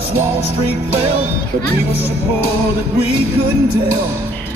once Wall Street fell, but we were so poor that we couldn't tell.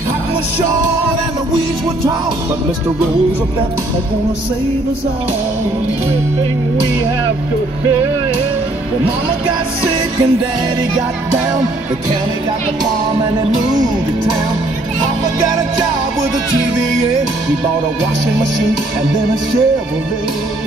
Cotton was short and the weeds were tall, but Mr. Roosevelt had gonna save us all. Everything we have to fear is Well, Mama got sick and Daddy got down. The county got the farm and they moved to town. Papa got a job with a TVA. He bought a washing machine and then a Chevrolet.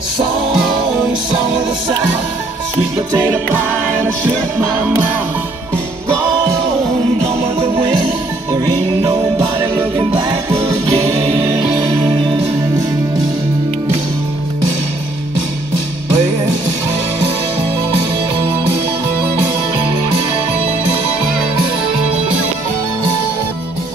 Song, song of the South. Sweet potato pie and I shut my.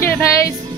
Get Pace.